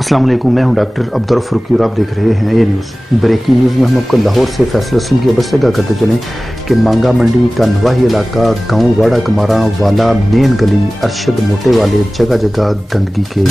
असलम मैं हूँ डॉक्टर अब्दुल फरूकी और आप देख रहे हैं ये न्यूज़। ब्रेकिंग न्यूज़ में हम आपको लाहौर से फैसला सिंह की बस से करते चलें कि मांगा मंडी का नवाही इलाका, गाँव वाड़ा कमारा वाला मेन गली अरशद मोटे वाले जगह जगह गंदगी के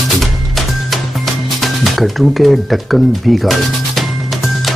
गटरों के ढक्कन भी गाए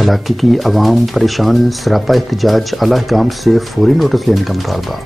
इलाके की आवाम परेशान, सरापा एहतजाज अलाकाम से फौरी नोटिस लेने का मुतालबा।